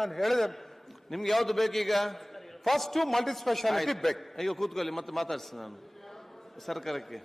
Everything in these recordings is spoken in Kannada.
ನಾನು ಹೇಳಿದೆ ನಿಮ್ಗೆ ಯಾವ್ದು ಬೇಕೀಗ ಫಸ್ಟ್ ಮಲ್ಟಿ ಸ್ಪೆಷಾಲಿಟಿ ಬೇಕು. ಅಯ್ಯೋ ಕೂತ್ಕೊಳ್ಳಿ ಮತ್ತೆ ಮಾತಾಡ್ತೀನಿ ನಾನು ಸರ್ಕಾರಕ್ಕೆ.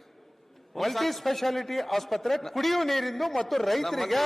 ಮಲ್ಟಿ ಸ್ಪೆಷಾಲಿಟಿ ಆಸ್ಪತ್ರೆ ಕುಡಿಯುವ ನೀರಿಂದು ಮತ್ತು ರೈತರಿಗೆ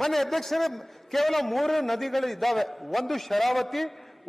ಮನೆ ಅಧ್ಯಕ್ಷರೇ ಕೇವಲ ಮೂರು ನದಿಗಳು ಇದ್ದಾವೆ. ಒಂದು ಶರಾವತಿ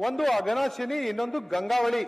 ಒಂದು ಅಘನಾಶಿನಿ ಇನ್ನೊಂದು ಗಂಗಾವಳಿ.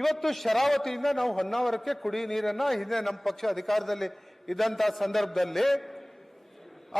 ಇವತ್ತು ಶರಾವತಿಯಿಂದ ನಾವು ಹೊನ್ನಾವರಕ್ಕೆ ಕುಡಿ ನೀರನ್ನ ಹಿಂದೆ ನಮ್ಮ ಪಕ್ಷ ಅಧಿಕಾರದಲ್ಲಿ ಇದ್ದಂತ ಸಂದರ್ಭದಲ್ಲಿ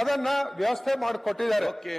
ಅದನ್ನ ವ್ಯವಸ್ಥೆ ಮಾಡಿಕೊಟ್ಟಿದ್ದಾರೆ. ಓಕೆ.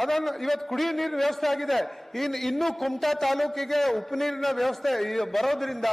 ಅದನ್ನ ಇವತ್ತು ಕುಡಿಯುವ ನೀರಿನ ವ್ಯವಸ್ಥೆ ಆಗಿದೆ. ಇನ್ನು ಇನ್ನು ಕುಮಟಾ ತಾಲೂಕಿಗೆ ಉಪ್ಪು ನೀರಿನ ವ್ಯವಸ್ಥೆ ಬರೋದ್ರಿಂದ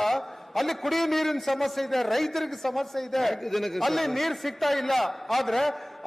ಅಲ್ಲಿ ಕುಡಿಯುವ ನೀರಿನ ಸಮಸ್ಯೆ ಇದೆ ರೈತರಿಗೆ ಸಮಸ್ಯೆ ಇದೆ. ಅಲ್ಲಿ ನೀರು ಸಿಗ್ತಾ ಇಲ್ಲ. ಆದ್ರೆ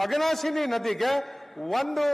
ಅಗನಾಶಿನಿ ನದಿಗೆ ಒಂದು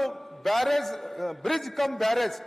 ಬ್ಯಾರೇಜ್ ಬ್ರಿಡ್ಜ್ ಕಮ್ ಬ್ಯಾರೇಜ್.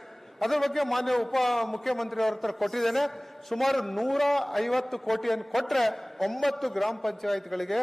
ಅದ್ರ ಬಗ್ಗೆ ಮಾನ್ಯ ಉಪ ಮುಖ್ಯಮಂತ್ರಿ ಅವ್ರ ಹತ್ರ ಕೊಟ್ಟಿದ್ದೇನೆ. ಸುಮಾರು ನೂರ ಐವತ್ತು ಕೋಟಿಯನ್ನು ಕೊಟ್ರೆ ಒಂಬತ್ತು ಗ್ರಾಮ ಪಂಚಾಯತ್ಗಳಿಗೆ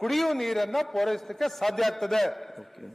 ಕುಡಿಯುವ ನೀರನ್ನ ಪೂರೈಸಲಿಕ್ಕೆ ಸಾಧ್ಯ ಆಗ್ತದೆ.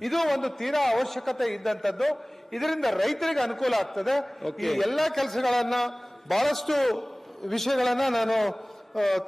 ಇದು ಒಂದು ತೀರಾ ಅವಶ್ಯಕತೆ ಇದ್ದಂಥದ್ದು ಇದರಿಂದ ರೈತರಿಗೆ ಅನುಕೂಲ ಆಗ್ತದೆ. ಈ ಎಲ್ಲಾ ಕೆಲಸಗಳನ್ನ ಬಹಳಷ್ಟು ವಿಷಯಗಳನ್ನ ನಾನು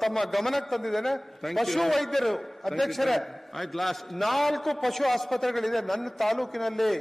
ತಮ್ಮ ಗಮನಕ್ಕೆ ತಂದಿದ್ದೇನೆ. ಪಶು ವೈದ್ಯರು ಅಧ್ಯಕ್ಷರೇ ನಾಲ್ಕು ಪಶು ಆಸ್ಪತ್ರೆಗಳಿದೆ ನನ್ನ ತಾಲೂಕಿನಲ್ಲಿ.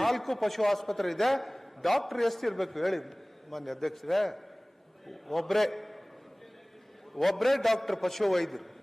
ನಾಲ್ಕು ಪಶು ಆಸ್ಪತ್ರೆ ಇದೆ ಡಾಕ್ಟರ್ ಎಷ್ಟಿರ್ಬೇಕು ಹೇಳಿ ಮಾನ್ಯ ಅಧ್ಯಕ್ಷರೇ. ಒಬ್ರೇ ಒಬ್ರೇ ಡಾಕ್ಟರ್ ಪಶು ವೈದ್ಯರು.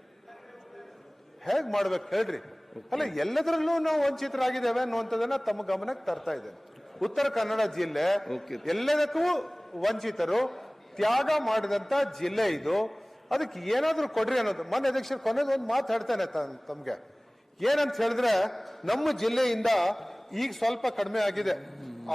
ಹೇಗ್ ಮಾಡ್ಬೇಕು ಹೇಳ್ರಿ. ಅಲ್ಲ ಎಲ್ಲದರಲ್ಲೂ ನಾವು ವಂಚಿತರಾಗಿದ್ದೇವೆ ಅನ್ನುವಂಥದ್ದನ್ನ ತಮ್ಮ ಗಮನಕ್ಕೆ ತರ್ತಾ ಇದ್ದೇನೆ. ಉತ್ತರ ಕನ್ನಡ ಜಿಲ್ಲೆ. ಎಲ್ಲದಕ್ಕೂ ವಂಚಿತರು ತ್ಯಾಗ ಮಾಡಿದಂತ ಜಿಲ್ಲೆ ಇದು. ಅದಕ್ಕೆ ಏನಾದ್ರೂ ಕೊಡ್ರಿ ಅನ್ನೋದು. ಮನೆ ಅಧ್ಯಕ್ಷರು ಕೊನೆಗೆ ಒಂದು ಮಾತಾಡ್ತೇನೆ ತಮ್ಗೆ. ಏನಂತ ಹೇಳಿದ್ರೆ ನಮ್ಮ ಜಿಲ್ಲೆಯಿಂದ ಈಗ ಸ್ವಲ್ಪ ಕಡಿಮೆ ಆಗಿದೆ.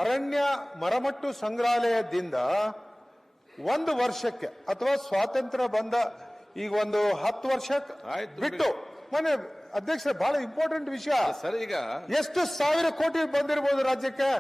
ಅರಣ್ಯ ಮರಮಟ್ಟು ಸಂಗ್ರಹಾಲಯದಿಂದ ಒಂದು ವರ್ಷಕ್ಕೆ ಅಥವಾ ಸ್ವಾತಂತ್ರ್ಯ ಬಂದ ಈಗ ಒಂದು ಹತ್ತು ವರ್ಷ ಆಯ್ತು ಬಿಟ್ಟು ಮನೆ ಅಧ್ಯಕ್ಷ ಬಹಳ ಇಂಪಾರ್ಟೆಂಟ್ ವಿಷಯ. ಸರ್ ಈಗ ಎಷ್ಟು ಸಾವಿರ ಕೋಟಿ ಬಂದಿರಬಹುದು ರಾಜ್ಯಕ್ಕೆ?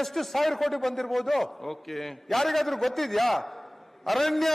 ಎಷ್ಟು ಸಾವಿರ ಕೋಟಿ ಬಂದಿರಬಹುದು ಓಕೆ. ಯಾರಿಗಾದ್ರೂ ಗೊತ್ತಿದ್ಯಾ? ಅರಣ್ಯ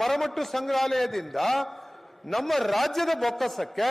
ಮರಮಟ್ಟು ಸಂಗ್ರಹಾಲಯದಿಂದ ನಮ್ಮ ರಾಜ್ಯದ ಬೊಕ್ಕಸಕ್ಕೆ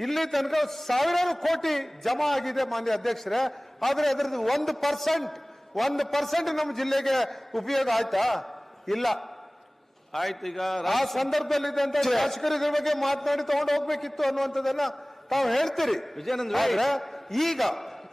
ಇಲ್ಲಿ ತನಕ ಸಾವಿರಾರು ಕೋಟಿ ಜಮಾ ಆಗಿದೆ ಮಾನ್ಯ ಅಧ್ಯಕ್ಷರೇ. ಆದ್ರೆ ಅದರದ್ದು ಒಂದು ಪರ್ಸೆಂಟ್ ಒಂದು ಪರ್ಸೆಂಟ್ ನಮ್ಮ ಜಿಲ್ಲೆಗೆ ಉಪಯೋಗ ಆಯ್ತಾ? ಇಲ್ಲ. ಆಯ್ತು ಈಗ ಆ ಸಂದರ್ಭದಲ್ಲಿ ಇದ್ದಂತ ಶಾಸಕರು ಇದ್ರ ಬಗ್ಗೆ ಮಾತನಾಡಿ ತಗೊಂಡು ಹೋಗ್ಬೇಕಿತ್ತು ಅನ್ನುವಂಥದ್ದನ್ನ ತಾವು ಹೇಳ್ತೀರಿ. ವಿಜಯಾನಂದ. ಆದ್ರೆ ಈಗ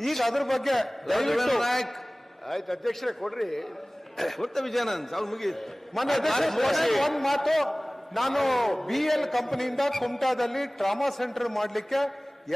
ಈಗ ಅದ್ರ ಬಗ್ಗೆ ದಯವಿಟ್ಟು ನಾಯಕ್. ಆಯ್ತು ಅಧ್ಯಕ್ಷರೇ ಕೊಡ್ರಿ. ಗೊತ್ತಾ ವಿಜಯಾನಂದ್ ಅವ್ರು ಮುಗಿ ಮೊನ್ನೆ ಒಂದ್ ಮಾತು. ನಾನು ಬಿ ಎಲ್ ಕಂಪನಿಯಿಂದ ಕುಮಟಾದಲ್ಲಿ ಟ್ರಾಮಾ ಸೆಂಟರ್ ಮಾಡ್ಲಿಕ್ಕೆ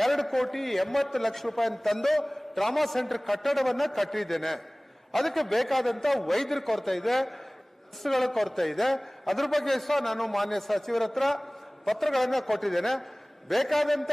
ಎರಡು ಕೋಟಿ ಎಂಬತ್ತು ಲಕ್ಷ ರೂಪಾಯಿ ತಂದು ಟ್ರಾಮಾ ಸೆಂಟರ್ ಕಟ್ಟಡವನ್ನ ಕಟ್ಟಿದ್ದೇನೆ. ಅದಕ್ಕೆ ಬೇಕಾದಂತ ವೈದ್ಯರ ಕೊರತೆ ಇದೆ. ನರ್ಸ್ಗಳ ಕೊರತೆ ಇದೆ. ಅದ್ರ ಬಗ್ಗೆ ಸಹ ನಾನು ಮಾನ್ಯ ಸಚಿವರ ಹತ್ರ ಪತ್ರಗಳನ್ನ ಕೊಟ್ಟಿದ್ದೇನೆ. ಬೇಕಾದಂತ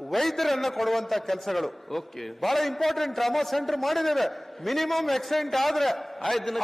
ವೈದ್ಯರನ್ನ ಕೊಡುವಂತ ಕೆಲಸಗಳು. ಓಕೆ ಬಹಳ ಇಂಪಾರ್ಟೆಂಟ್ ಟ್ರಾಮಾ ಸೆಂಟರ್ ಮಾಡಿದ್ದೇವೆ. ಮಿನಿಮಮ್ ಆಕ್ಸಿಡೆಂಟ್ ಆದ್ರೆ.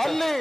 ಅಲ್ಲಿ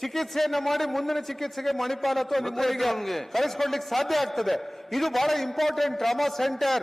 ಚಿಕಿತ್ಸೆಯನ್ನ ಮಾಡಿ ಮುಂದಿನ ಚಿಕಿತ್ಸೆಗೆ ಮಣಿಪಾಲ್ ಅಥವಾ ನಿಮ್ಮೂರಿಗೆ ಕಳಿಸ್ಕೊಳ್ಲಿಕ್ಕೆ ಕಳಿಸ್ಕೊಡ್ಲಿಕ್ಕೆ ಸಾಧ್ಯ ಆಗ್ತದೆ. ಇದು ಬಹಳ ಇಂಪಾರ್ಟೆಂಟ್ ಟ್ರಾಮಾ ಸೆಂಟರ್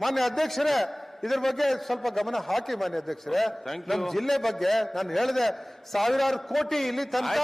ಮಾನ್ಯ ಅಧ್ಯಕ್ಷರೇ ಇದ್ರ ಬಗ್ಗೆ ಸ್ವಲ್ಪ ಗಮನ ಹಾಕಿ ಮಾನ್ಯ ಅಧ್ಯಕ್ಷರೇ. ನಮ್ ನಮ್ಮ ಜಿಲ್ಲೆ ಬಗ್ಗೆ ನಾನು ಹೇಳಿದೆ ಸಾವಿರಾರು ಕೋಟಿ ಇಲ್ಲಿ ತನಕ.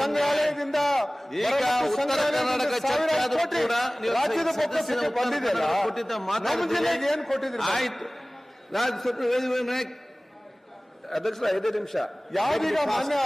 ಸಂಗ್ರಹಾಲಯದಿಂದ ರಾಜ್ಯದ ಬೊಕ್ಕಸಕ್ಕೆ ಬಂದಿದೆಯಲ್ಲ? ನಮ್ಮ. ಜಿಲ್ಲೆಗೆ ಏನ್ ಕೊಟ್ಟಿದ್ರಿ? ಆಯ್ತು. ನಾನು ಸ್ವಲ್ಪ ಅಧ್ಯಕ್ಷರ ಐದೇ ನಿಮಿಷ. ಯಾವ್ದೀಗ ಮಾನ್ಯ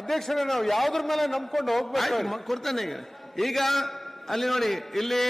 ಅಧ್ಯಕ್ಷರೇ ನಾವು ಯಾವ್ದ್ರ ಮೇಲೆ ನಂಬ್ಕೊಂಡು ಹೋಗ್ಬೇಕು ಕೊಡ್ತಾನೆ ಈಗ ಅಲ್ಲಿ ನೋಡಿ ಇಲ್ಲಿ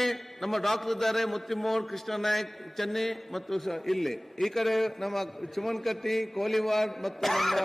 ನಮ್ಮ ಡಾಕ್ಟರ್ ಇದ್ದಾರೆ ಮುತ್ತಿಮೋಡ್ ಕೃಷ್ಣ ನಾಯಕ್ ಚೆನ್ನೈ ಮತ್ತು ಇಲ್ಲಿ. ಈ ಕಡೆ ನಮ್ಮ ಚುಮನ್ ಕಟ್ಟಿ ಕೋಲಿವಾಡ್ ಮತ್ತು ನಮ್ಮ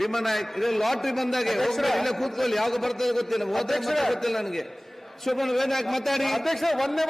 ಭೀಮನಾಯಕ್ ಇದು ಲಾಟ್ರಿ ಬಂದಾಗ. ಕೂತ್ಕೊಳ್ಳಿ. ಯಾವಾಗ ಬರ್ತದೆ ಗೊತ್ತಿಲ್ಲ. ಹೋದ್ರೆ ಗೊತ್ತಿಲ್ಲ ನನಗೆ. ಶೋಭನ್ ವೇನಾಯಕ್ ಮಾತಾಡಿ. ಅಧ್ಯಕ್ಷ ಒಂದೇ